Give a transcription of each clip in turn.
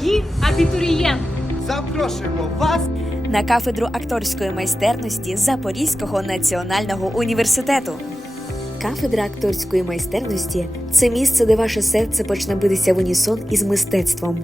дорогі абітурієнти! Запрошуємо вас на кафедру акторської майстерності Запорізького національного університету. Кафедра акторської майстерності це місце, де ваше серце почне битися в унісон із мистецтвом.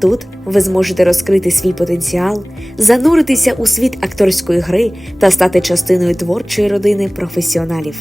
Тут ви зможете розкрити свій потенціал, зануритися у світ акторської гри та стати частиною творчої родини професіоналів.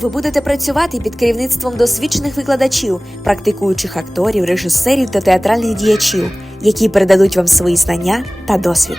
Ви будете працювати під керівництвом досвідчених викладачів, практикуючих акторів, режисерів та театральних діячів, які передадуть вам свої знання та досвід.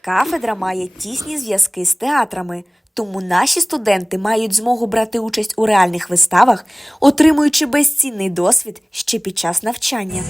Кафедра має тісні зв'язки з театрами, тому наші студенти мають змогу брати участь у реальних виставах, отримуючи безцінний досвід ще під час навчання.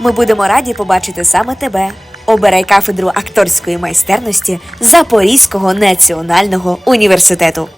Ми будемо раді побачити саме тебе. Обирай кафедру акторської майстерності Запорізького національного університету.